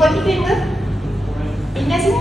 FYP claim ke? Pindah sini.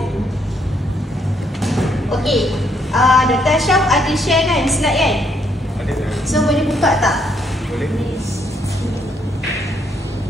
Okey. Uh, Dr. Ashraf ada share kan slide kan? Ada? So boleh buka tak? Boleh?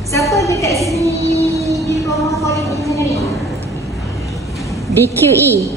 Siapa dekat sini diploma college engineering? DQE.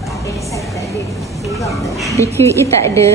Okay, saya tak ada. Seorang tak ada. DQE tak ada.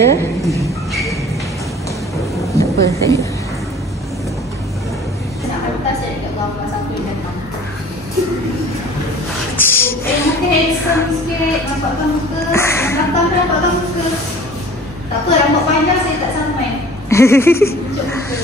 Tak apa saya. Nak hantar saya dekat gambar Nanti handsome sikit. Nampakkan muka. Yang datang tu nampakkan muka. Tak apa, rambut panjang saya tak sampai. Tunjuk muka.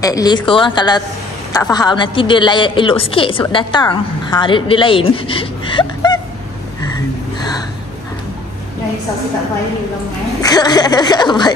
At least korang kalau tak faham nanti dia layan elok sikit sebab datang. Ha dia, dia lain. Jangan risau, saya tak viral lama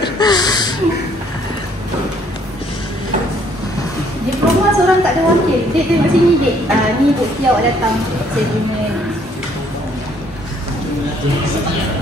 Diploma seorang tak ada wakil. Dek tengok sini dek. Ah ni bukti awak datang. Saya guna ni.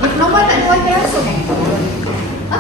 Diploma tak ada wakil langsung eh? Ha?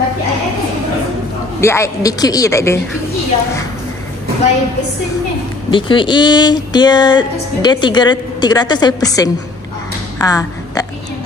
Tapi IM I- DQE tak ada. QE yang by person kan? DQE dia dia 300 300 saya persen. Ha tak QE yang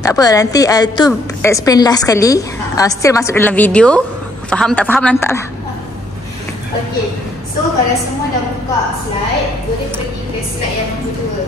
tak apa nanti uh, tu explain last kali. Uh, still masuk dalam video. Faham tak faham lantak lah. Okey. So kalau semua dah buka slide, boleh pergi ke slide yang kedua.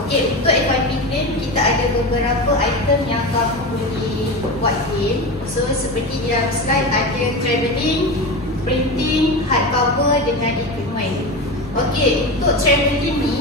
Okey, untuk FYP claim kita ada beberapa item yang kamu boleh buat claim. So seperti dalam slide ada travelling, printing, hardcover dengan equipment. Okey, untuk travelling ni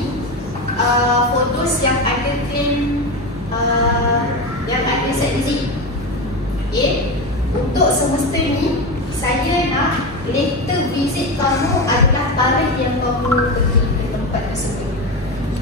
uh, those yang ada claim uh, yang ada visit. Okay, untuk semesta ni saya nak later visit kamu adalah tarikh yang kamu pergi ke tempat tersebut.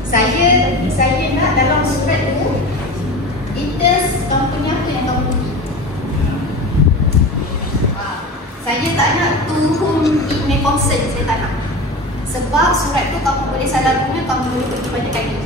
Saya saya nak dalam surat tu details company apa yang kamu pergi. Ah, Saya tak nak to whom it may concern, saya tak nak. Sebab surat tu kamu boleh salah guna, kamu boleh pergi banyak kali.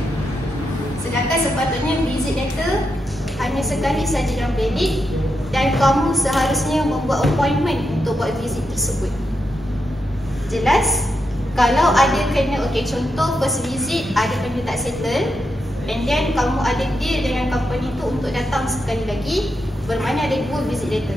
Sedangkan sepatutnya visit letter hanya sekali saja dalam klinik dan kamu seharusnya membuat appointment untuk buat visit tersebut. Jelas? Kalau ada kena, okay contoh first visit ada benda tak settle and then kamu ada deal dengan company tu untuk datang sekali lagi bermakna ada dua visit letter.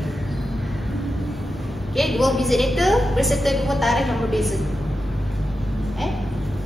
Okay, dua visit letter berserta dua tarikh yang berbeza. Eh?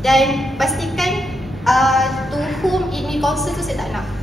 Dan pastikan uh, to whom may concern tu saya tak nak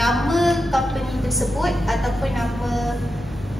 nama company tersebut ataupun nama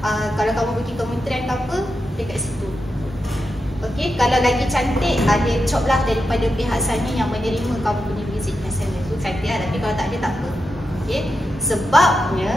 uh, kalau kamu pergi kementerian ke apa dekat situ. Okey, kalau lagi cantik ada cop lah daripada pihak sana yang menerima kamu punya visit ke sana. Cantik lah tapi kalau tak ada tak apa. Okey, sebabnya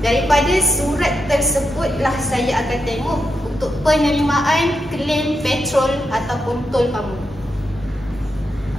daripada surat tersebutlah saya akan tengok untuk penerimaan claim petrol ataupun tol kamu.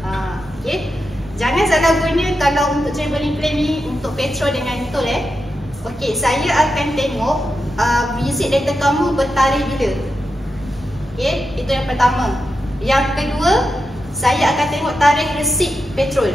Ah, okey. Jangan salah guna kalau untuk travelling plan ni untuk petrol dengan tol eh. Okey, saya akan tengok uh, visit data kamu bertarikh bila. Okey, itu yang pertama. Yang kedua, saya akan tengok tarikh resit petrol.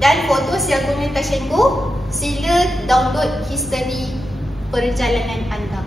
Dan for those yang guna Tashenko, sila download history perjalanan anda.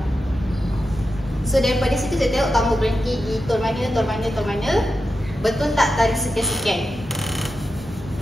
So daripada situ saya tengok kamu berhenti di tol mana, tol mana, tol mana. Betul tak tarikh sekian-sekian?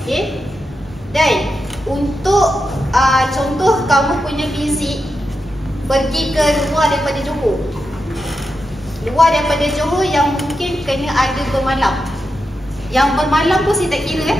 Okay. Dan untuk uh, contoh kamu punya visit pergi ke luar daripada Johor. Luar daripada Johor yang mungkin kena ada bermalam. Yang bermalam pun saya tak kira eh.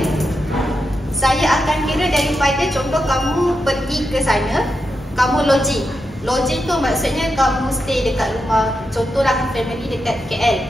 Saya akan kira daripada contoh kamu pergi ke sana, kamu lodging. Lodging tu maksudnya kamu stay dekat rumah, contohlah family dekat KL.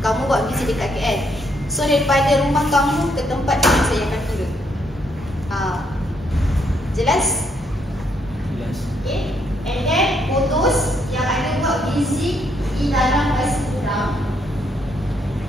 Kamu buat visit dekat KL. So daripada rumah kamu ke tempat ni saya akan kira. Ha. Jelas? Jelas. Okay. And then yang ada buat visit di dalam bahasa kurang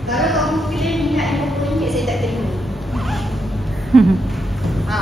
Kalau kamu claim minat RM50 saya tak terima ha.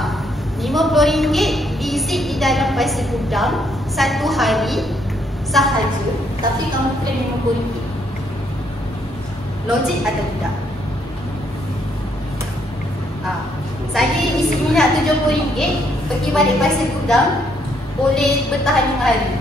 RM50 visit di dalam bahasa gudang Satu hari sahaja Tapi kamu claim RM50 Logik atau tidak? Ha. Saya isi minat RM70 Pergi balik bahasa gudang Boleh bertahan 5 hari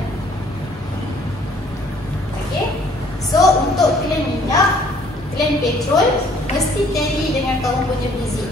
Okay So untuk klaim minyak, klaim petrol mesti tally dengan kamu punya visit.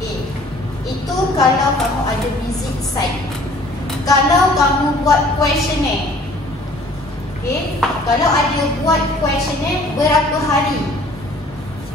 Okay. Itu kalau kamu ada visit site. Kalau kamu buat questionnaire. Okay. Kalau ada buat questionnaire berapa hari?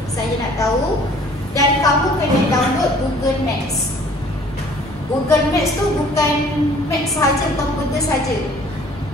Saya nak tahu dan kamu kena download Google Maps. Google Maps tu bukan maps sahaja komputer saja.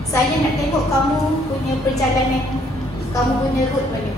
Saya nak tengok kamu punya perjalanan, kamu punya route mana.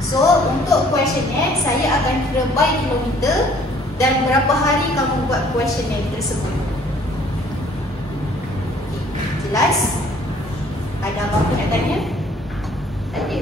So, untuk questionnaire, saya akan kira by kilometer dan berapa hari kamu buat questionnaire tersebut. Jelas? Ada apa-apa nak tanya? Tak ada?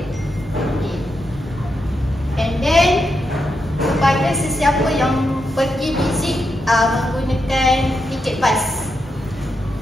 Okay. And then, kepada sesiapa yang pergi visit uh, menggunakan tiket bas.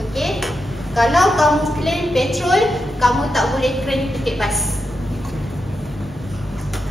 Okey. Kalau kamu claim petrol, kamu tak boleh claim tiket bas.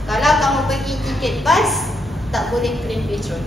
Kalau kamu pergi tiket bas, tak boleh claim petrol.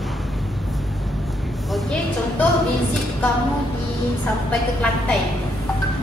Okey, contoh visit kamu di sampai ke Kelantan.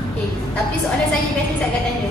Okey, tapi soalan saya biasa saya akan tanya.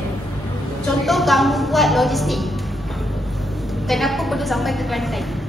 Contoh kamu buat logistik. Kenapa perlu sampai ke Kelantan?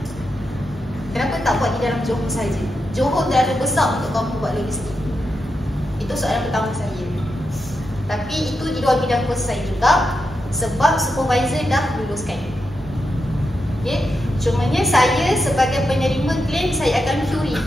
Kenapa tak buat di dalam Johor saja? Johor terlalu besar untuk kamu buat logistik. Itu soalan pertama saya. Tapi itu di luar bidang kursus saya juga sebab supervisor dah luluskan. Okay. Cumanya saya sebagai penerima claim saya akan curi.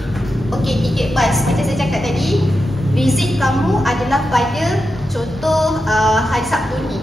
Okey, tiket bas. Macam saya cakap tadi, visit kamu adalah pada contoh uh, hari Sabtu ni.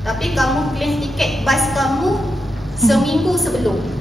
Tapi kamu claim tiket bas kamu seminggu sebelum.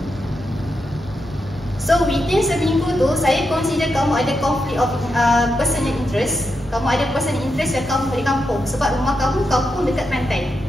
So within seminggu tu saya consider kamu ada conflict of uh, personal interest. Kamu ada personal interest dan kamu balik kampung sebab rumah kamu kampung dekat Kelantan.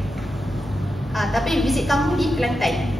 Ha, tapi visit kamu di Kelantan.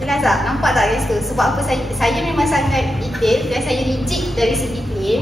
Jelas tak? Nampak tak guys tu? Sebab apa saya saya memang sangat detail dan saya rigid dari segi claim.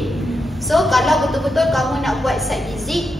So kalau betul-betul kamu nak buat site visit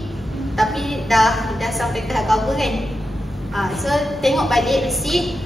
tapi dah dah sampai tahap cover kan. Ha, so tengok balik receipt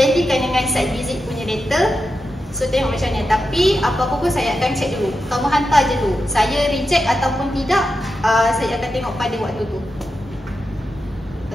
Tadikan dengan site visit punya data So tengok macam ni Tapi apa-apa pun saya akan check dulu. Kamu hantar je dulu. Saya reject ataupun tidak uh, Saya akan tengok pada waktu tu.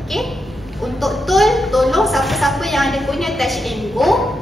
Okay Untuk tool Tolong siapa-siapa yang ada punya touch and go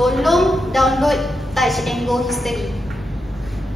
Tolong download touch and go history.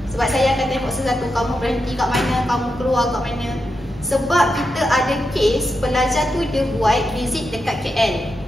Sebab saya akan tengok sesuatu Kamu berhenti kat mana Kamu keluar kat mana. Sebab kita ada case Pelajar tu dia buat visit dekat KL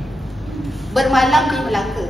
bermalam di Melaka.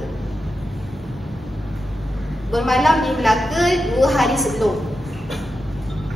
Bermalam di Melaka dua hari sebelum.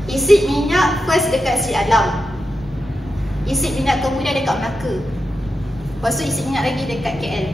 Isi minyak first dekat Sri Alam. Isi minyak kemudian dekat Melaka. Lepas tu isi minyak lagi dekat KL.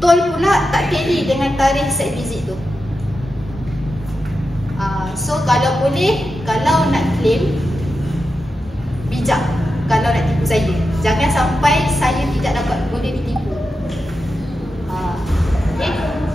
Tol pula tak tally dengan tarikh site visit tu. Uh, so kalau boleh, kalau nak claim, bijak kalau nak tipu saya. Jangan sampai saya tidak dapat boleh ditipu.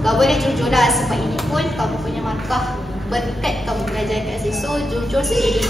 Kau boleh jujur lah sebab ini pun kamu punya markah berkat kamu belajar kat sini. So jujur sendiri.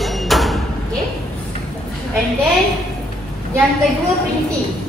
Okay. And then yang kedua printing.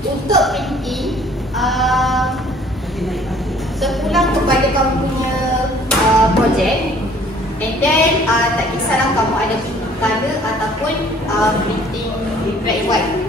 Untuk printing, uh, sepulang kepada kamu punya uh, projek and then uh, tak kisahlah kamu ada color ataupun uh, printing black and white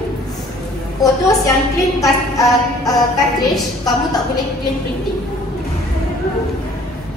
Photos yang clean uh, uh, cartridge, kamu tak boleh clean printing.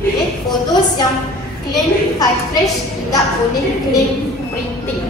Okay, photos yang clean cartridge tidak boleh clean printing.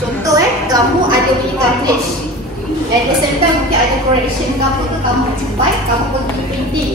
Contoh eh, kamu ada beli cartridge. At the same time mungkin ada correction apa tu kamu cepat, kamu pergi printing.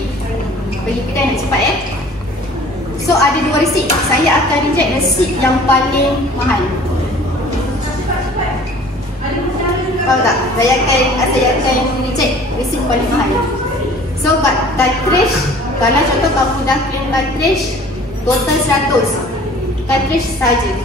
Pergi kedai nak cepat eh. So ada dua receipt. Saya akan reject receipt yang paling mahal. Faham tak? Saya akan saya akan reject receipt paling mahal. So but cartridge kalau contoh kamu dah claim cartridge total 100 cartridge saja.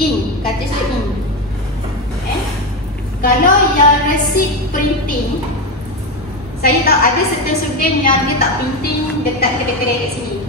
In, cartridge tu in. Eh? Kalau yang receipt printing saya tahu ada certain student yang dia tak printing dekat kedai-kedai kat sini.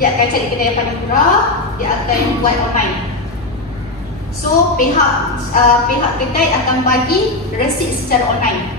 Dia akan cari kedai yang paling murah, dia akan buat online. So pihak uh, pihak kedai akan bagi resit secara online.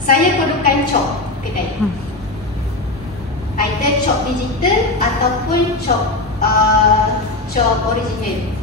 Saya perlukan cop kedai. Hmm. Either cop digital ataupun cop uh, cop original.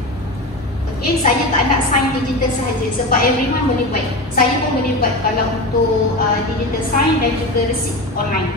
Okay, saya tak nak sign digital sahaja sebab everyone boleh buat. Saya pun boleh buat kalau untuk uh, digital sign dan juga receipt online.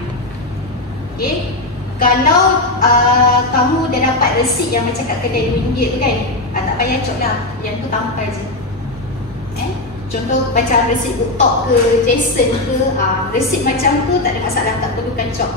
Okay, kalau uh, kamu dah dapat receipt yang macam kat kedai RM2 tu kan, uh, tak payah cop lah. Yang tu tampal je. Eh? Contoh macam receipt Booktalk ke, Jason ke, uh, receipt macam tu tak ada masalah, tak perlukan cop.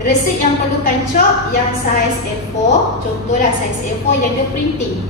Receipt yang perlukan cop yang size A4, contohlah size A4 yang dia printing.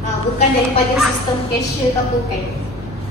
Ha, bukan daripada sistem cashier ke apa kan.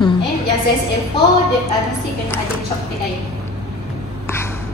Hmm. Eh, yang size A4 dia uh, mesti kena ada cop kedai.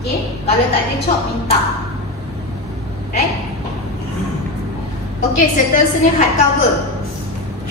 Okay, kalau tak ada cop minta. Right? Okay, seterusnya hardcover.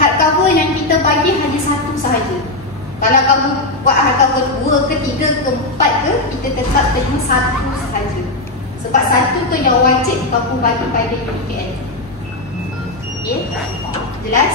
Hardcover yang kita bagi hanya satu sahaja. Kalau kamu buat hardcover dua ke tiga ke empat ke, kita tetap terima satu sahaja. Sebab satu tu yang wajib kamu bagi pada UKL. Okay, jelas?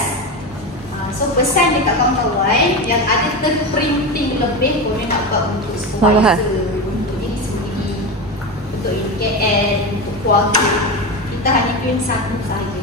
Ah, So pesan dekat kawan-kawan yang ada terprinting lebih boleh nak buat untuk supervisor, untuk diri sendiri, untuk UKL, untuk keluarga. Kita hanya print satu sahaja.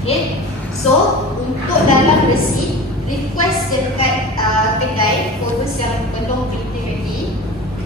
Okay. So untuk dalam receipt request dekat uh, kedai fotos yang belum printing lagi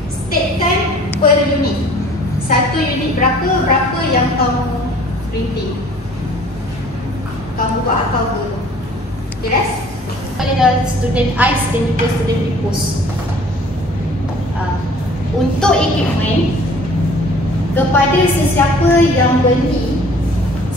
statekan per unit. Satu unit berapa berapa yang kamu printing. Kamu buat apa dulu. Jelas? Pada dalam student ICE dan juga student repost. Uh, untuk equipment kepada sesiapa yang beli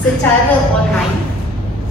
secara online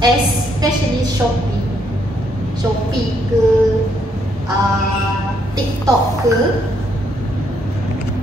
especially Shopee. Shopee ke uh, TikTok ke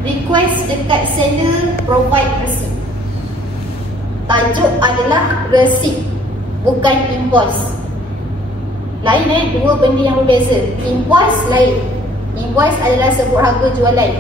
request dekat seller provide receipt. Tajuk adalah receipt bukan invoice. Lain eh dua benda yang berbeza invoice lain. Invoice adalah sebut harga jualan.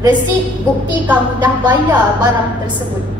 Receipt bukti kamu dah bayar barang tersebut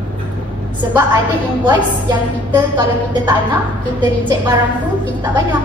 sebab ada invoice yang kita kalau kita tak nak kita reject barang tu kita tak bayar.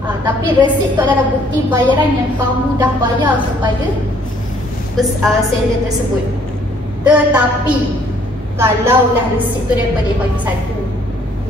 Ha, tapi receipt tu adalah bukti bayaran yang kamu dah bayar kepada pes, uh, seller tersebut. Tetapi kalau lah receipt tu daripada bagi satu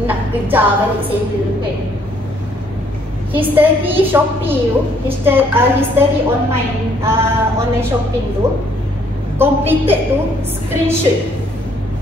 nak kejar balik seller kan. History Shopee tu history, uh, history online uh, online shopping tu completed tu screenshot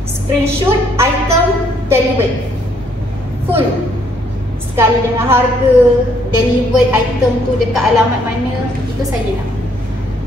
screenshot item delivered. Full. Sekali dengan harga delivered item tu dekat alamat mana itu saya nak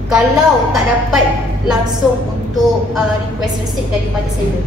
kalau tak dapat langsung untuk uh, request receipt daripada seller.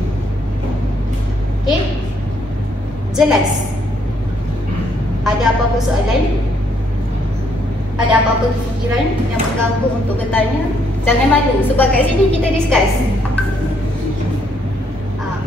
Okay? Jelas. Ada apa-apa soalan? Ada apa-apa fikiran yang mengganggu untuk bertanya? Jangan malu sebab kat sini kita discuss Ah,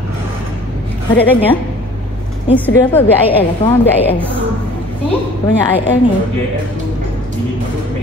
Kau nak tanya? Ni student apa? BIL lah. Korang BIL. Ni Kau banyak IL ni.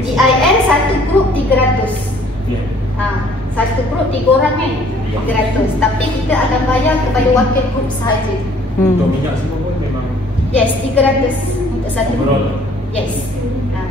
DIN satu grup 300 Ya. ha, Satu grup tiga orang kan 300 Tapi kita akan bayar kepada wakil grup sahaja Untuk Hmm. minyak semua pun memang Yes, 300 untuk satu grup overall. Yes ha.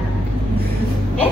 Eh?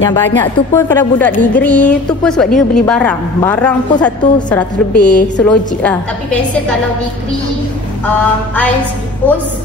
Yang banyak tu pun kalau budak degree tu pun sebab dia beli barang. Barang pun satu seratus lebih. So logik lah. Tapi biasa kalau degree um, IELTS post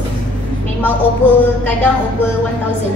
Memang over Kadang over 1000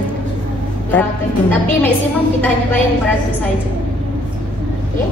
Diorang akan- Hmm. Tapi maksimum kita hanya bayar 500 sahaja Okay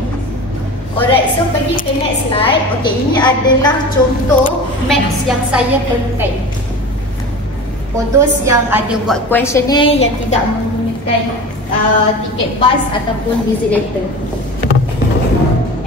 Alright, so pergi ke next slide Okay, ini adalah contoh maps yang saya perlukan Photos yang ada buat questionnaire yang tidak menggunakan uh, tiket bus ataupun visit letter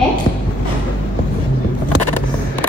Eh?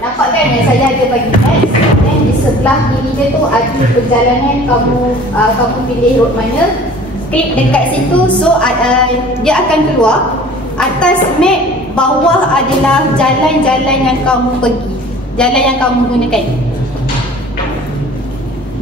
Nampak kan yang saya ada bagi Dan di sebelah kiri dia tu ada perjalanan kamu uh, kamu pilih road mana. Klik dekat situ so uh, dia akan keluar. Atas map bawah adalah jalan-jalan yang kamu pergi. Jalan yang kamu gunakan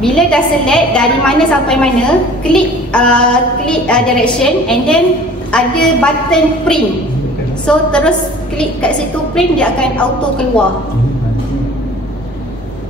bila dah select dari mana sampai mana, klik uh, klik uh, direction and then ada button print. So terus klik kat situ print dia akan auto keluar.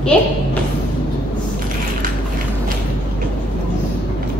Okay?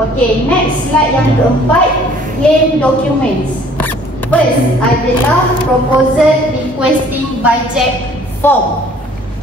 Okay, next slide yang keempat Claim documents First adalah proposal requesting budget form.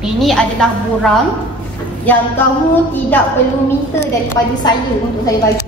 Ini adalah borang yang kamu tidak perlu minta daripada saya untuk saya bagi.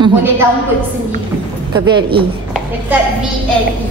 Boleh download sendiri Ke BLE. dekat BLE.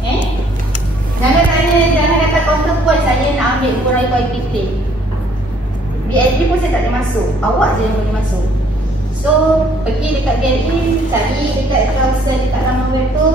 Eh? Jangan tanya, jangan kata counter point saya nak ambil borang FYP claim. BLE pun saya tak boleh masuk. Awak je yang boleh masuk. So, pergi dekat BLE, cari dekat browser dekat laman web tu,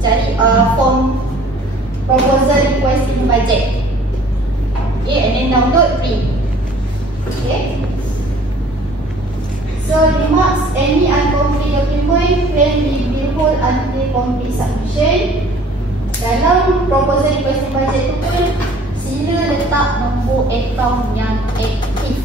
cari uh, form proposal requesting budget. Okay, and then download print. Okay. So, remarks any incomplete document can be withhold until complete submission. Dalam proposal requesting budget tu pun, sila letak nombor akaun yang aktif.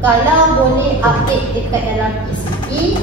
Kalau boleh update dekat dalam PCP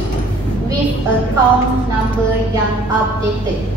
with account number yang updated.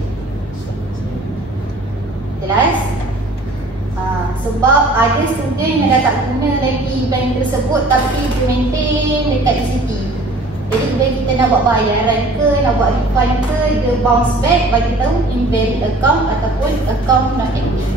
Jelas? Uh, sebab ada student yang dah tak guna lagi bank tersebut tapi dia maintain dekat ECT. Jadi bila kita nak buat bayaran ke, nak buat refund ke, dia bounce back bagi tahu invalid account ataupun account not active.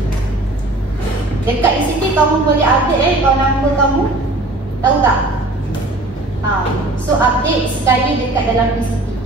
Dekat ECT kamu boleh update eh account number kamu. Tahu tak? Ha, so update sekali dekat dalam PCT.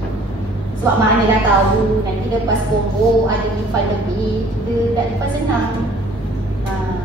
Sebab mana dah tahu nanti lepas combo ada refund lebih, kita tak lepas senang.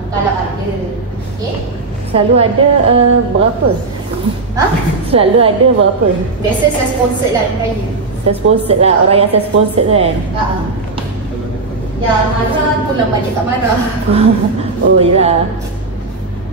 Ha, kalau ada. Okay? Selalu ada uh, berapa? Ha? Selalu ada berapa? Biasa saya sponsor lah kaya. Saya sponsored lah. Orang yang saya sponsored tu kan. Ha. Yang marah pula banyak tak marah. oh yelah.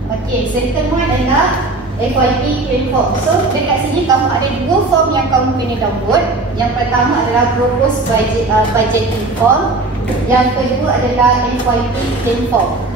Okey, second one adalah FYP form. So, dekat sini kamu ada dua form yang kamu kena download. Yang pertama adalah proposed budget uh, budgeting form. Yang kedua adalah FYP claim form.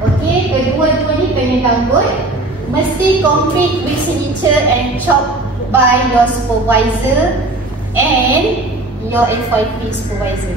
Okey, kedua-dua ni kena download. Mesti complete with signature and chop by your supervisor and your FYP supervisor.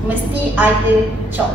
Mesti ada chop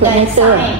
dan meter kan? sign.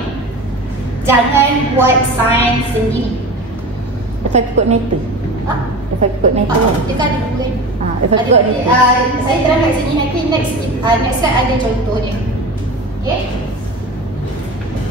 Jangan buat sign sendiri. Fakut meter. Ha? Fakut meter Ah, kan? dia kan ada dua kan? Ah, Ada, fakut uh, saya terang kat sini nanti next uh, next slide ada contoh dia. Okay?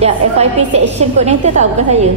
Ya, FYP section coordinator tahu bukan saya.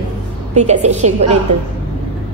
Pergi kat section coordinator.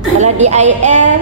Kalau DIL,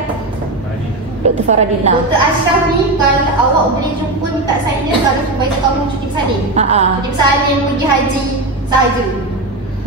Dr. Faradina. Dr. Ashraf ni kalau awak boleh jumpa minta dia kalau supaya kamu cuti bersalin. Ha ah. Cuti bersalin pergi haji sahaja.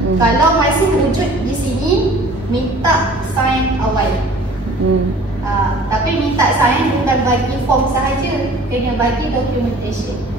Hmm. Kalau masih wujud di sini minta sign awal. Hmm. Uh, tapi minta sign bukan bagi form sahaja, kena bagi documentation.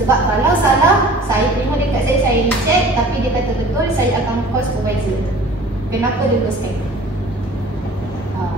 Sebab kalau salah, saya terima dekat saya, saya reject tapi dia kata betul, saya akan call supervisor. Kenapa dia teruskan? Uh.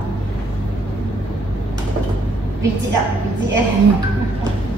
Reject tak? Reject eh?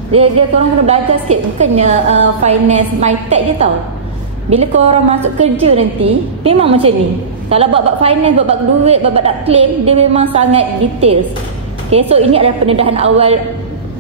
Dia dia korang kena belajar sikit bukannya uh, finance my tech je tau. Bila korang masuk kerja nanti memang macam ni. Kalau bab-bab finance, bab-bab duit, bab-bab nak claim dia memang sangat details. Okay, so ini adalah pendedahan awal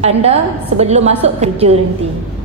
anda sebelum masuk kerja nanti.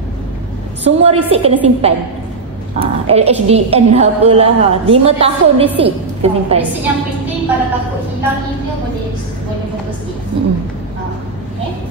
Semua resit kena simpan. Ha, LHDN lah apalah ha. 5 tahun resit kena simpan. Receipt yang penting kalau takut hilang ni dia boleh boleh bentuk sikit. Hmm. Ah, okay.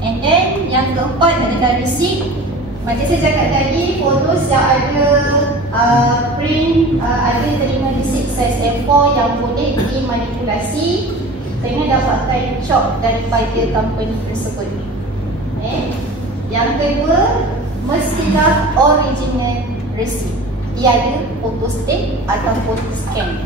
And then yang keempat adalah receipt. Macam saya cakap tadi, fotos yang ada uh, print, uh, ada terima receipt size A4 yang boleh dimanipulasi dengan dapatkan chop daripada company tersebut. Okay. Yang kedua, mestilah original. Dia ada foto state atau foto scan.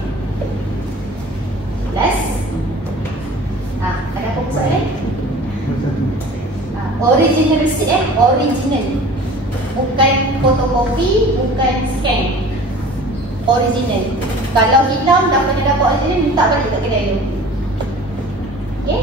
Jelas? Ah, ada apa soalan? Ah, original receipt eh, original. Bukan fotokopi, bukan scan. Original. Kalau hilang dah pernah dapat original, minta balik kat kedai tu. Okay?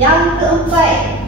Yang keempat,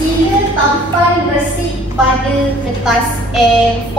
sila tampal resit pada kertas A4.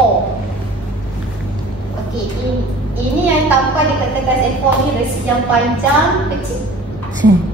Okey, ini, ini yang tampal dekat kertas A4 ni resit yang panjang, kecil.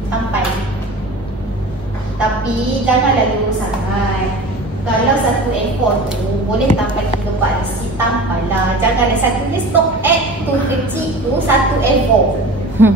Tampal. Tapi janganlah dulu sangat. Kalau satu A4 tu boleh tampal tiga empat resit, tampal lah. Janganlah satu ni stop at tu kecil tu satu A4. Hmm.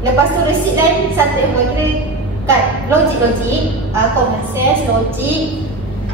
Lepas tu resit lain satu A4 kira kat logik-logik, uh, common sense, logik.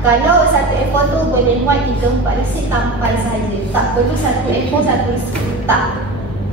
Kalau satu A4 tu boleh 1, 3, 4 resit tampal saja. Tak perlu satu A4, satu resit. Tak.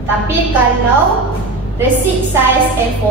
Tapi kalau resit size A4,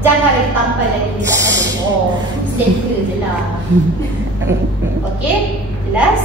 jangan lagi tampal lagi dekat A4. Stapler je lah. Okey? Jelas?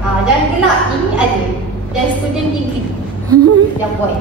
Ha, dan gelap ini ada. Dan student degree yang buat.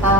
Ha.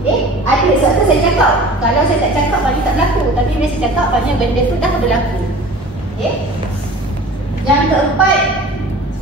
Eh, ada sebab tu saya cakap. Kalau saya tak cakap, banyak tak berlaku. Tapi bila saya cakap, banyak benda tu dah berlaku. Okay? Yang keempat,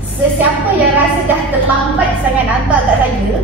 sesiapa yang rasa dah terlambat sangat nampak kat saya,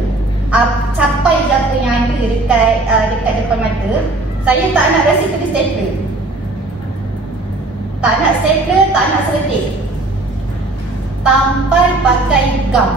uh, capai jangka yang ada dekat, uh, dekat depan mata, saya tak nak rasa kena stapler. Tak nak stapler, tak nak seletik. Tampal pakai gum.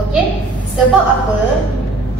Okey? Sebab apa?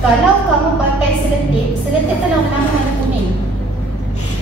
Kalau kamu pakai seletip, seletip kan nama-nama warna kuning.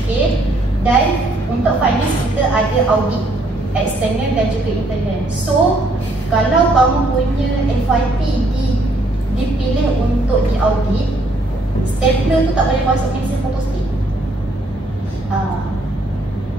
Okey? Dan untuk finance kita ada audit external dan juga internal. So, kalau kamu punya FYP di dipilih untuk di audit, stapler tu tak boleh masuk mesin photostat. Uh,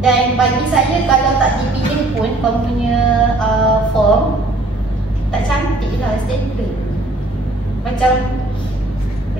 dan bagi saya kalau tak dipilih pun kamu punya uh, form tak cantik lah stapler. Macam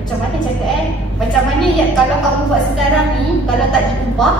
macam mana cakap eh? Macam mana ya kalau kamu buat sekarang ni kalau tak diubah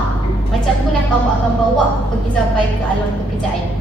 macam mana kamu akan bawa pergi sampai ke alam pekerjaan?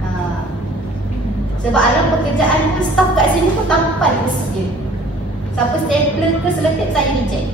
Ha. Sebab alam pekerjaan pun staff kat sini pun tampan mesti. Siapa stapler ke seletip saya reject.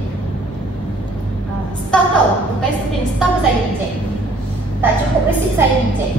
Ha. Staff tau, bukan student, staff saya reject. Tak cukup resit saya reject.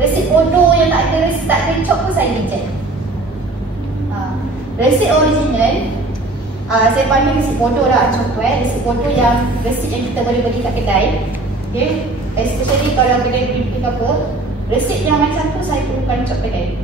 Resit bodoh yang tak ada resit, tak cop pun saya reject. Ha. Resit original uh, saya panggil resit bodoh lah contoh eh. Resit bodoh yang resit yang kita boleh beli kat kedai okay especially kalau kedai printing apa resit yang macam tu saya perlukan cop kedai.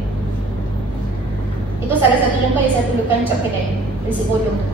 Itu salah satu contoh yang saya perlukan cop kedai resit bodoh tu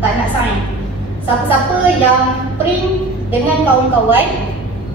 tak nak sign. Siapa-siapa yang print dengan kawan-kawan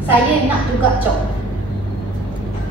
saya nak juga cop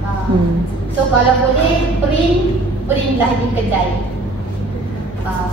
uh, hmm. so kalau boleh print printlah di kedai. Uh,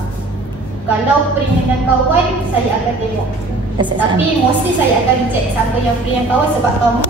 kalau dengan kawan, saya akan tengok. SSM. Tapi mostly saya akan check siapa yang print dengan kawan sebab kamu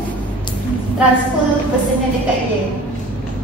transfer personal dekat dia.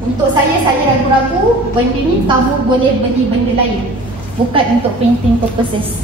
Untuk saya, saya ragu-ragu benda ni kamu boleh beli benda lain. Bukan untuk printing purposes.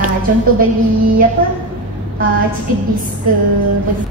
Ha, contoh beli apa? Ha, chicken disk ke beli.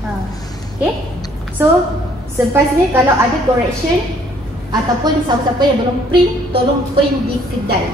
Ha, okay. So, selepas ni kalau ada correction, ataupun siapa-siapa yang belum print tolong print di kedai.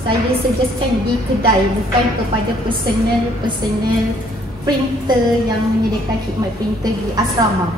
Saya suggestkan di kedai bukan kepada personal personal printer yang menyediakan khidmat printer di asrama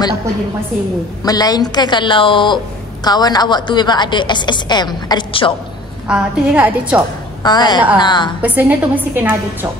Mel- ataupun di rumah sewa. Melainkan kalau kawan awak tu memang ada SSM ada chop. Ah tu juga ada chop. Ah, kalau ah, nah. personal tu mesti kena ada chop.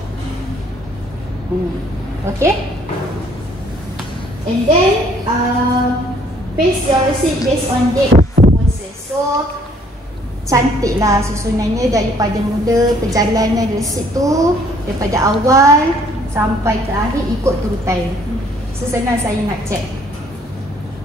Hmm. okay and then uh, paste your receipt based on date sponsor. So cantik lah susunannya daripada mula perjalanan receipt tu daripada awal sampai ke akhir ikut turutan. So senang saya nak check.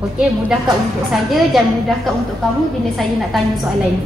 Okey, mudahkah untuk saya dan mudahkah untuk kamu bila saya nak tanya soalan.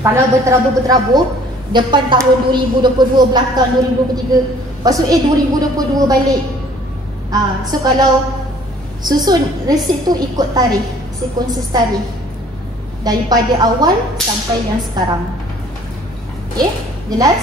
Kalau berterabur-berterabur depan tahun 2022 belakang 2023 lepas tu eh 2022 balik. Ah, so kalau Susun resit tu ikut tarikh, sequences tarikh daripada awal sampai yang sekarang. Okey, jelas?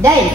Dan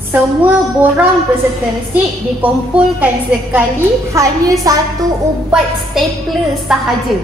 semua borang peserta resit dikumpulkan sekali hanya satu ubat stapler sahaja.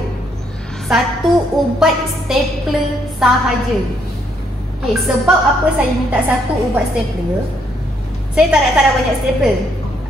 Satu ubat stapler sahaja. Okey, sebab apa saya minta satu ubat stapler? Saya tak nak tak nak banyak stapler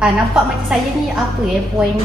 ah, nampak macam saya ni apa eh point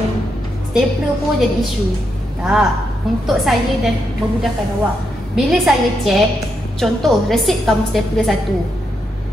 stapler pun jadi isu. Tak untuk saya dan memudahkan awak. Bila saya check contoh resit kamu stapler satu.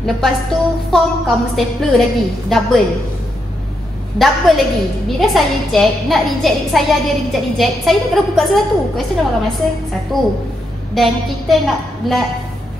Lepas tu form kamu stapler lagi double. Double lagi. Bila saya check nak reject saya ada reject reject. Saya nak kena buka satu. Question dah makan masa satu. Dan kita nak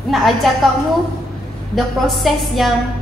nak ajar kamu the process yang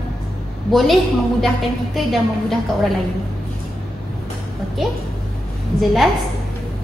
boleh memudahkan kita dan memudahkan orang lain. Okey? Jelas?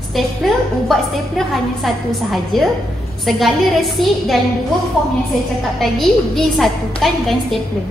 Stapler, ubat stapler hanya satu sahaja. Segala resit dan dua form yang saya cakap tadi disatukan dengan stapler.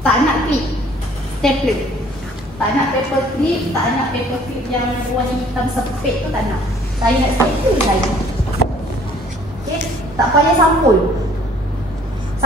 Tak nak klik. stapler. Tak nak paper clip, tak nak paper clip yang warna hitam sepit tu tak nak. Saya nak stapler saya. Okay, tak payah sampul.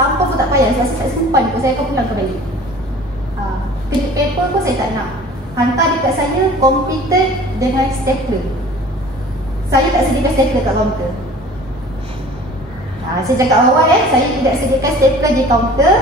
Sampul pun tak payah, saya tak simpan pun saya akan pulang kembali. Ha, clip paper pun saya tak nak. Hantar dekat saya completed dengan stapler. Saya tak sediakan stapler kat kaunter. Ha, saya cakap awal eh, saya tidak sediakan stapler di kaunter.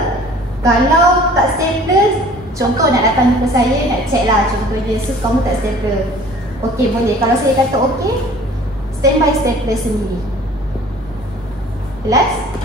Kalau tak stapler, contoh nak datang ke saya, nak check lah contohnya, so kamu tak stapler. Okey boleh, kalau saya kata okey, standby stapler sendiri. Jelas?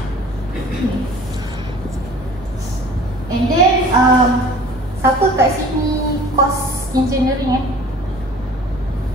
And then, um, siapa kat sini course engineering eh?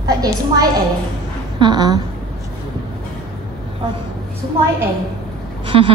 Tak ada, semua IL eh? Ha ah. Oh, semua IL.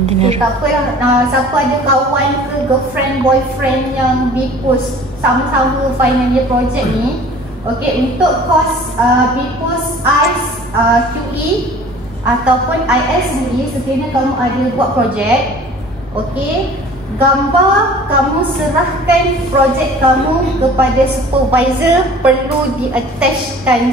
Engineer. Okay, tak apa lah. Uh, siapa ada kawan ke girlfriend, boyfriend yang BPUS sama-sama final year project ni. Okay, untuk course uh, BPUS ICE uh, QE ataupun IS sendiri sekiranya kamu ada buat projek Okay, gambar kamu serahkan projek kamu kepada supervisor perlu di-attachkan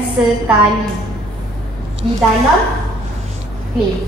sekali di dalam claim.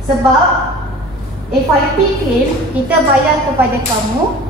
Sebab FIP claim kita bayar kepada kamu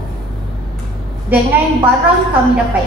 dengan barang kami dapat.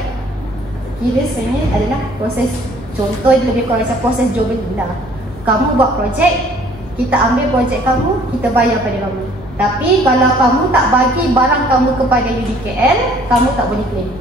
Kira sebenarnya adalah proses contoh lebih kurang macam proses jual beli lah. Kamu buat projek, kita ambil projek kamu, kita bayar pada kamu. Tapi kalau kamu tak bagi barang kamu kepada UDKL, kamu tak boleh claim.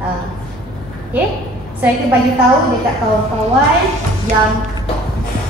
Uh, okay, saya so, bagi tahu dekat kawan-kawan yang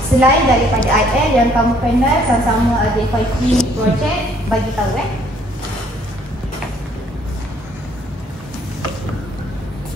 selain daripada IL yang kamu kenal sama-sama ada FIP project, bagi tahu eh.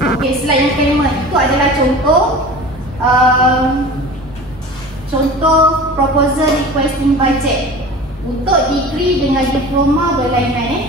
Okey, slide yang kelima itu adalah contoh um, contoh proposal requesting budget untuk degree dengan diploma berlainan eh.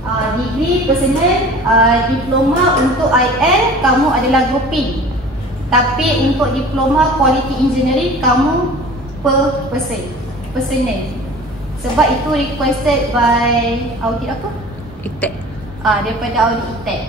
Uh, degree personal, uh, diploma untuk IL kamu adalah grouping. Tapi untuk diploma quality engineering kamu per person, personal. Sebab itu requested by audit apa? Ah uh, daripada audit ITEC.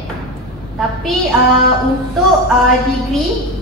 Tapi uh, untuk uh, degree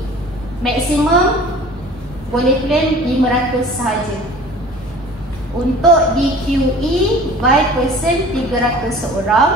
maksimum boleh claim 500 sahaja. Untuk DQE by person 300 seorang.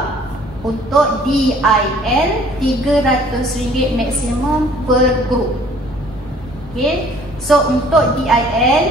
Untuk DIL RM300 maksimum per group. Okay. So untuk DIL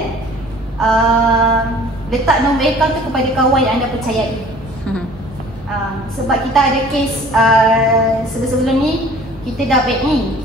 uh, letak nombor akaun tu kepada kawan yang anda percayai. Uh, sebab kita ada kes uh, sebelum-sebelum ni kita dah back ni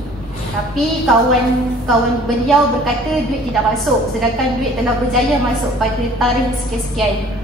tapi kawan kawan beliau berkata duit tidak masuk sedangkan duit telah berjaya masuk pada tarikh sekian-sekian.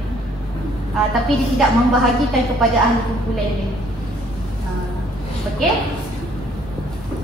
Uh, tapi dia tidak membahagikan kepada ahli kumpulan dia. Uh, okay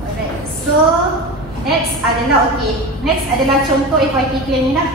alright so next adalah okay next adalah contoh FYP claim ni lah.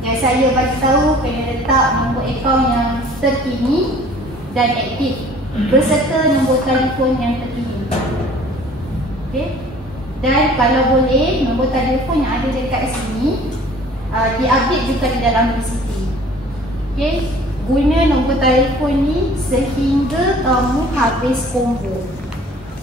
Yang saya bagi tahu kena letak nombor akaun yang terkini dan aktif. Berserta nombor telefon yang terkini. Okey. Dan kalau boleh nombor telefon yang ada dekat sini uh, diupdate juga di dalam VCT. Okey. Guna nombor telefon ni sehingga kamu habis combo.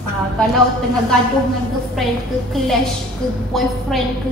Uh, kalau tengah gaduh dengan girlfriend ke clash ke boyfriend ke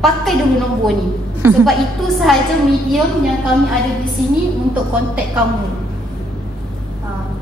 pakai dulu nombor ni. Sebab itu sahaja medium yang kami ada di sini untuk kontak kamu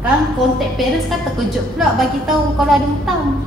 kan contact parents kan terkejut pula bagi tahu kalau ada hutang.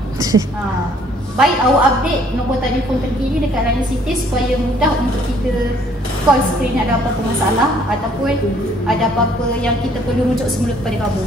ha. Baik awak update nombor telefon terkini dekat Raya City supaya mudah untuk kita call screen ada apa-apa masalah ataupun ada apa-apa yang kita perlu rujuk semula kepada kamu.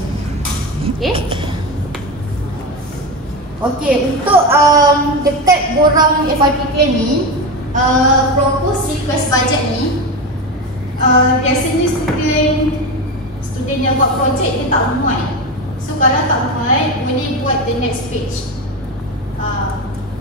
Okey. Okey, untuk um, dekat borang FIPK ni, uh, propose request budget ni, uh, biasanya student student yang buat projek dia tak muat so kalau tak muat boleh buat the next page uh,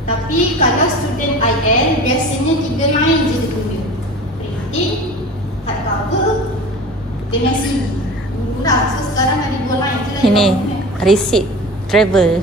tapi kalau student IL biasanya tiga line je dia tulis printing hard cover dengan CV dulu lah. So sekarang ada dua line je lah. Ini receipt travel.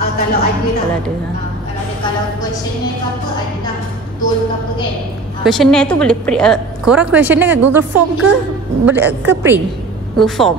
Uh, kalau ada lah. Kalau ada, ha. uh, kalau ada kalau questionnaire ke apa ada lah. Betul ke apa kan. Uh, Questionnaire tu boleh print uh, Korang questionnaire kat Google Form ke? Boleh ke print? Google Form?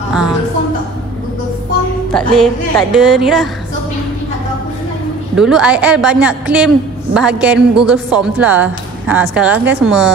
Ah. Google Form tak. Google Form Tak boleh, kan? tak ada ni lah. So printing atau apa tu lah yang print. Dulu IL banyak claim bahagian Google Form tu lah. Ha, sekarang kan semua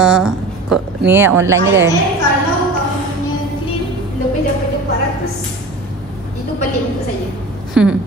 ni lah, online je kan. Kalau kamu punya claim lebih daripada 400 itu pelik untuk saya. Hmm.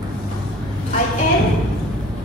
IN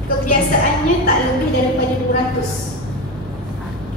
kebiasaannya tak lebih daripada 200.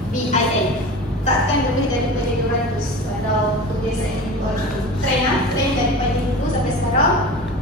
BIN takkan lebih daripada 200 kalau kebiasaan itu orang tu. Trend lah, trend daripada dulu sampai sekarang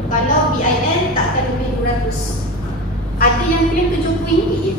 kalau BIN takkan lebih 200. Ada yang claim RM70 je.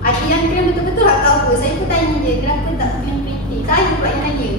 Ada yang claim betul-betul tak tahu. Saya pun tanya dia, kenapa tak claim printing? Saya pula yang tanya.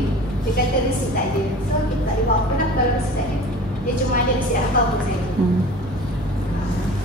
Dia kata resit tak ada. So kita tak boleh buat apa nak kalau resit tak ada. Dia cuma ada resit akal pun saya. Hmm.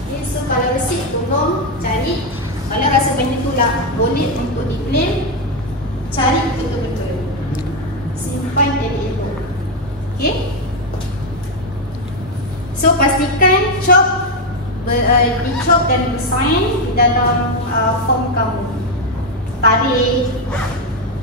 Okay, so kalau resit tolong cari. Kalau rasa benda tu lah boleh untuk diklaim, cari betul-betul. Simpan elok-elok. Okay? So pastikan chop ber, uh, di-chop dan di dalam uh, form kamu. Tarikh,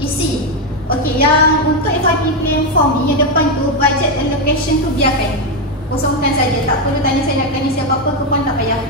isi. Okey, yang untuk FIP claim form ni yang depan tu budget allocation tu biarkan. Kosongkan saja. Tak perlu tanya saya nak tanya siapa apa tu pun tak payah.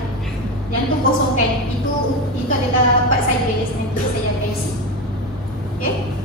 Yang tu kosongkan. Itu itu adalah part saya yang nanti saya akan isi. Okey.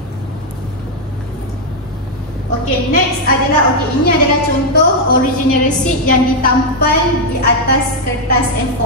Okey, next adalah okey ini adalah contoh original receipt yang ditampal di atas kertas A4.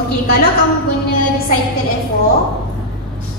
Okey, kalau kamu guna recycled A4,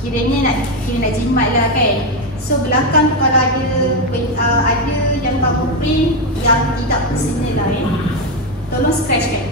kiranya nak kira nak jimat lah kan. So belakang tu kalau ada uh, ada yang kamu print yang tidak personal lah kan. Tolong scratch kan.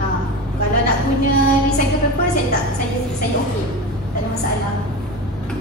Ha, kalau nak guna recycled paper saya tak saya saya okey. Tak ada masalah.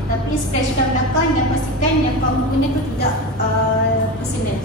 Tapi scratchkan belakang yang pastikan yang guna tu tidak uh, personal.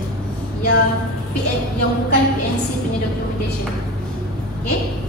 Yang PN, yang bukan PNC punya documentation. Okay?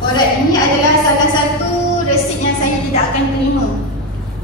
Alright, ini adalah salah satu resit yang saya tidak akan terima.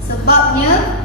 Sebabnya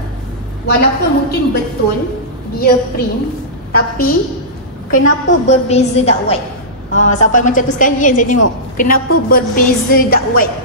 walaupun mungkin betul dia print tapi kenapa berbeza dark white? Ha, sampai macam tu sekali yang saya tengok. Kenapa berbeza dark white?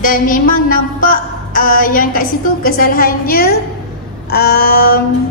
Dan memang nampak uh, yang kat situ kesalahan dia um,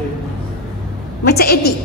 macam edit.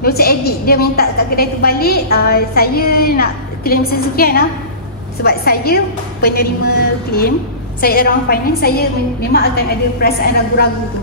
Dia macam edit. Dia minta kat kedai tu balik, uh, saya nak claim sekian lah. Sebab saya penerima claim, saya orang finance, saya me- memang akan ada perasaan ragu-ragu tu.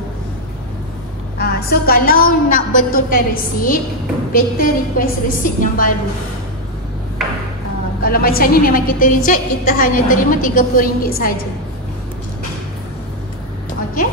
Uh, so kalau nak betulkan resit, better request resit yang baru. Kalau macam ni memang kita reject, kita hanya terima RM30 sahaja. Okay?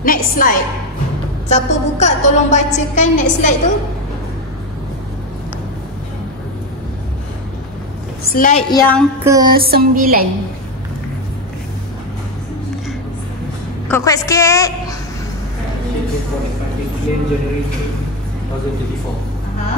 Next slide. Siapa buka tolong bacakan next slide tu. Slide yang ke-9. Kau kuat sikit. Claim January 2024. Ha?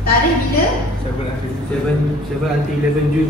Tarikh bila? 7 7 until 11 June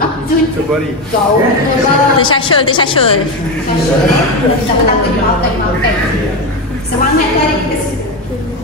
Ah, Jun. 2024. Februari. Jauh lah. Tersyasyul, tersyasyul. Tak-tak dimaafkan, dimaafkan. Semangat tarik kita situ.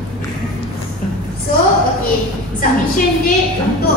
So, okay. Submission date untuk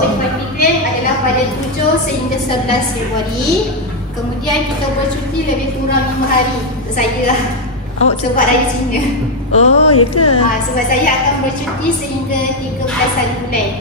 claim adalah pada 7 sehingga 11 Februari. Kemudian kita bercuti lebih kurang 5 hari untuk saya lah. Oh, Sebab raya Cina. Oh ya ke? Ha, sebab saya akan bercuti sehingga 13 hari bulan.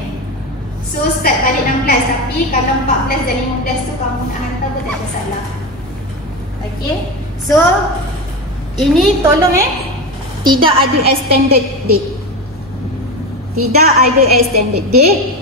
So start balik 16 tapi kalau 14 dan 15 tu kamu nak hantar pun tak ada masalah. Okay. So ini tolong eh tidak ada extended date. Tidak ada extended date.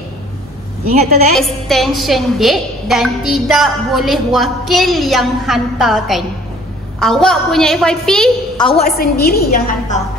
Ingat tu kan? Extension date dan tidak boleh wakil yang hantarkan. Awak punya FYP, awak sendiri yang hantar.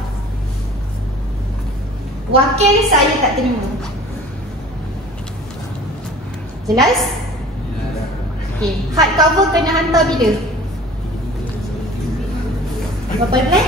Wakil saya tak terima. Jelas? Okey, hard cover kena hantar bila? Berapa bulan?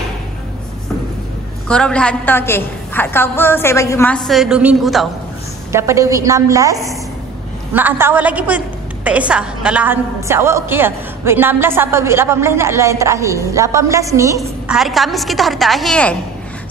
Korang boleh hantar ke? Hard cover saya bagi masa 2 minggu tau. Daripada week 16 nak hantar awal lagi pun tak kisah. Kalau hantar awal okey lah. Week 16 sampai week 18 ni adalah yang terakhir. 18 ni hari Khamis kita hari terakhir kan.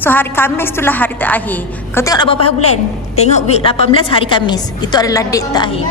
So hari Khamis tu lah hari terakhir. Kau tengok dah berapa bulan? Tengok week 18 hari Khamis. Itu adalah date terakhir.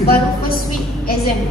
18 baru first week exam.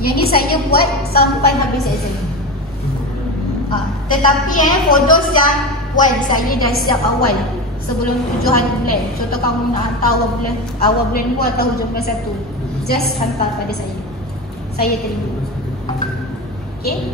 Yang ni saya buat sampai habis exam. Ha, tetapi eh for those yang puan saya dah siap awal sebelum tujuh hari bulan. Contoh kamu nak hantar awal bulan awal bulan dua atau hujung bulan satu. Just hantar pada saya. Saya terima. Okay.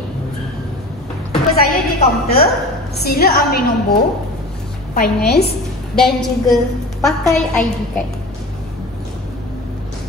Jumpa saya di kaunter, sila ambil nombor finance dan juga pakai ID card.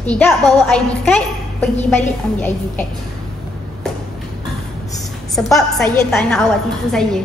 Tidak bawa ID card, pergi balik ambil ID card. Sebab saya tak nak awak tipu saya.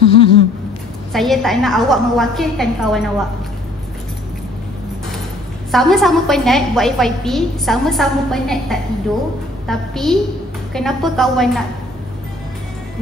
saya tak nak awak mewakilkan kawan awak. Sama-sama penat buat FYP, sama-sama penat tak tidur, tapi kenapa kawan nak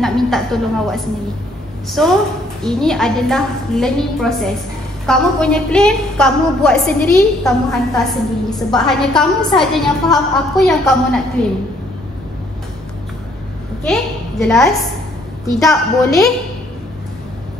nak minta tolong awak sendiri? So, ini adalah learning process. Kamu punya claim, kamu buat sendiri, kamu hantar sendiri. Sebab hanya kamu sahaja yang faham apa yang kamu nak claim. Okay, jelas? Tidak boleh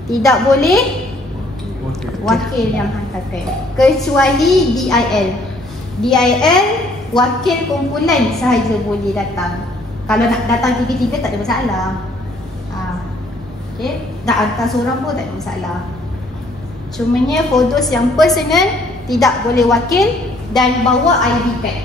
Tidak boleh Wakil yang hantarkan Kecuali DIL DIL Wakil kumpulan sahaja boleh datang. Kalau nak datang tiga-tiga tak ada masalah. Ha. Okay Nak hantar seorang pun tak ada masalah. Cumanya for those yang personal Tidak boleh wakil Dan bawa ID card.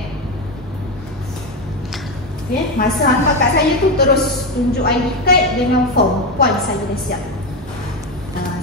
Okay, masa hantar kat saya tu terus tunjuk ID card dengan form. Puan saya dah siap.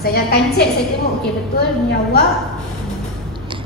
Saya akan cek, saya tengok okey betul ni awak.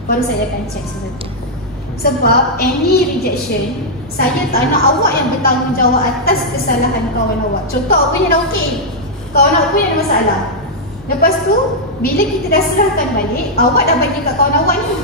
Baru saya akan cek sebetul. Sebab any rejection, saya tak nak awak yang bertanggungjawab atas kesalahan kawan awak. Contoh awak punya dah okey. Kawan awak punya ada masalah. Lepas tu, bila kita dah serahkan balik, awak dah bagi kat kawan awak ni.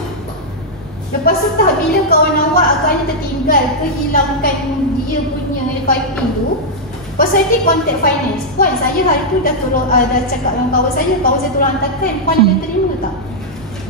Lepas tu tak bila kawan awak akan tertinggal kehilangkan dia punya FIP tu Pasal contact finance. Puan saya hari tu dah tolong uh, dah cakap dengan kawan saya Kawan saya tolong hantarkan. Puan dah terima tak?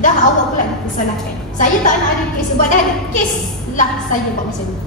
Dah awak pula disalahkan Saya tak nak ada kes sebab dah ada kes lah saya buat macam ni.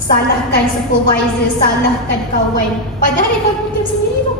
Salahkan supervisor, salahkan kawan. Padahal dia tahu kita sendiri tu.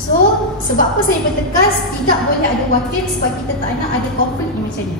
So, sebab apa saya bertegas tidak boleh ada wakil sebab kita tak nak ada konflik ni macam ni.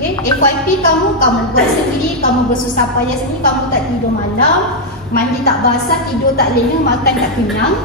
Okay, FYP kamu, kamu buat sendiri, kamu bersusah payah sendiri, kamu tak tidur malam, mandi tak basah, tidur tak lena, makan tak kenyang.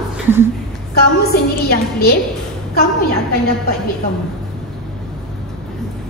Kamu sendiri yang claim, kamu yang akan dapat duit kamu.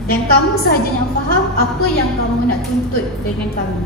Dan kamu sahaja yang faham apa yang kamu nak tuntut dengan kamu.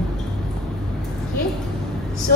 Okay. So,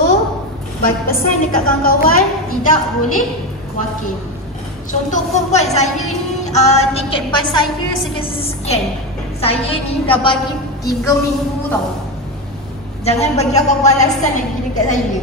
bagi pesan dekat kawan-kawan, tidak boleh wakil. Contoh pun buat saya ni uh, tiket pas saya sekian-sekian. Saya ni dah bagi 3 minggu tau. Jangan bagi apa-apa alasan lagi dekat saya.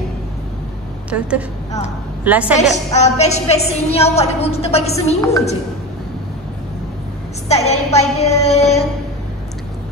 Betul-betul. Ha. Alasan batch, dia uh, batch batch sini awak dulu kita bagi seminggu je. Start daripada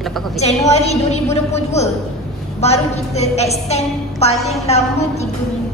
Lepas COVID Januari 2022 Baru kita extend paling lama 3 minggu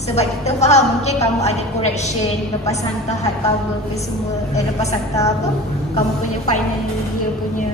sebab kita faham mungkin kamu ada correction lepas hantar hard cover ke semua eh, lepas hantar apa kamu punya final dia punya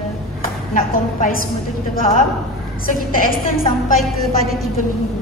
nak compile semua tu kita faham. So kita extend sampai kepada 3 minggu.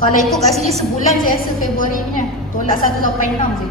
Kalau ikut kat sini sebulan saya rasa Februari punya tolak 186 je.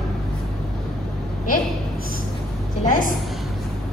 Okay jelas?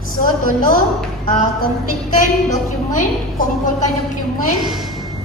So tolong uh, completekan dokumen kumpulkan dokumen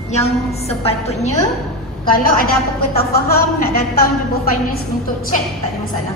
yang sepatutnya. Kalau ada apa-apa tak faham nak datang jumpa finance untuk check tak ada masalah.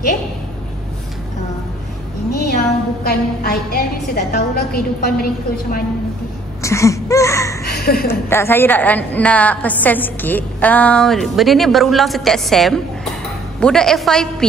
Okay? Uh, ini yang bukan IL ni saya tak tahulah kehidupan mereka macam mana nanti. tak saya nak nak pesan sikit. Uh, benda ni berulang setiap sem. Budak FIP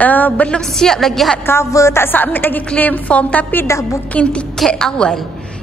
uh, belum siap lagi hard cover, tak submit lagi claim form tapi dah booking tiket awal.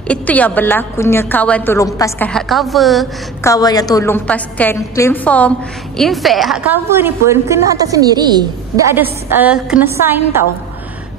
Itu yang berlakunya kawan tu lompaskan hard cover Kawan yang tu lompaskan claim form. In fact hard cover ni pun kena hantar sendiri. Dia ada uh, kena sign tau.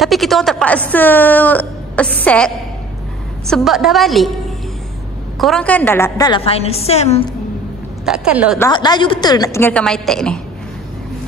Tapi kita orang terpaksa accept Sebab dah balik. Korang kan dah lah, dah lah final sem. Takkan lah, laju betul nak tinggalkan MyTech ni?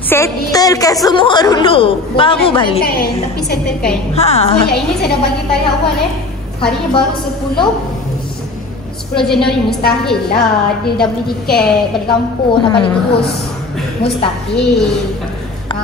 Settlekan semua dulu Baru balik. kan, Tapi settlekan. Ha. So yang ini saya dah bagi tarikh awal eh Hari ni baru 10 10 Januari mustahil lah. Dia dah beli tiket balik kampung hmm. Nak balik terus. Mustahil. Ha.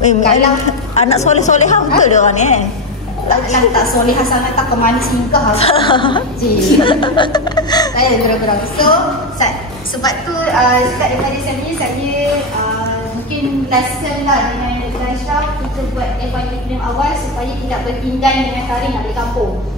Eh, kalau anak soleh-soleh betul dia orang ni eh. Taklah tak soleh sangat tak ke mana singgah. Cik Saya gerang-gerang So sa- Sebab tu uh, Start daripada saya Saya uh, Mungkin last term lah Dengan Daisha Kita buat evaluation awal Supaya tidak bertindan Dengan tarik nak balik kampung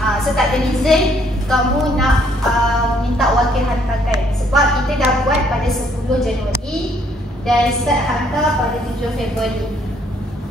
uh, So tak ada reason Kamu nak uh, Minta wakil hantarkan Sebab kita dah buat pada 10 Januari Dan start hantar pada 7 Februari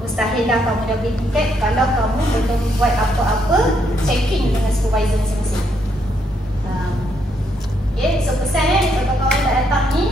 Mustahil dah kamu dah beli tiket kalau kamu belum buat apa-apa checking dengan supervisor masing-masing. Ha. Okay, so pesan eh kalau kawan tak datang ni,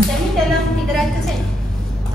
saya ni dalam 300 kan?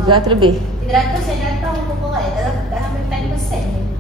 300 lebih. 300 saya datang berapa orang? Eh, Dalam dalam 10% je.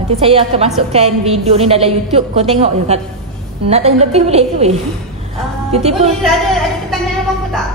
Nanti saya akan masukkan video ni dalam YouTube. Kau tengok je kat nak tanya lebih boleh ke weh? Uh, Tiba-tiba- boleh ada ada tekanan apa-apa tak?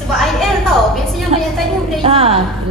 Sebab IL tau, biasanya banyak tanya benda Ha,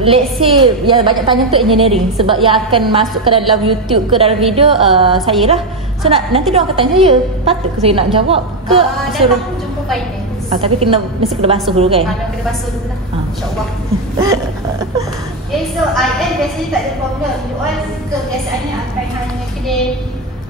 let's say yang banyak tanya tu engineering sebab yang akan masuk ke dalam YouTube ke dalam video uh, saya lah. So nak, nanti dia akan tanya saya, patut ke saya nak jawab ke uh, suruh datang jumpa finance. Ah, tapi kena mesti kena basuh dulu kan. Ah, kena basuh dulu lah. Ah. InsyaAllah. okay, so IN biasanya tak ada problem. You all kebiasaannya akan hanya claim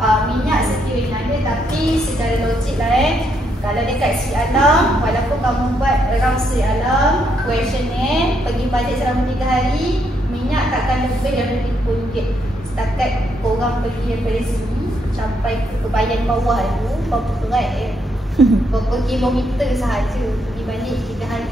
uh, minyak setia yang ada tapi secara logik lah eh. Kalau dekat Sri Alam, walaupun kamu buat around Sri Alam, questionnaire, pergi balik selama 3 hari, minyak takkan lebih daripada RM30. Setakat korang pergi daripada sini, sampai ke kebayan bawah tu, berapa berat eh. Berapa kilometer sahaja pergi balik 3 hari.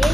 Okay.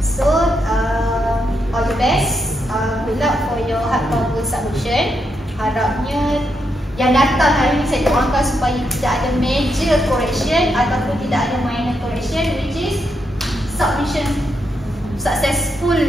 So, uh, all the best. Uh, good luck for your hard power submission. Harapnya yang datang hari ini saya doakan supaya tidak ada major correction ataupun tidak ada minor correction which is submission successful.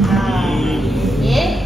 Uh, okay.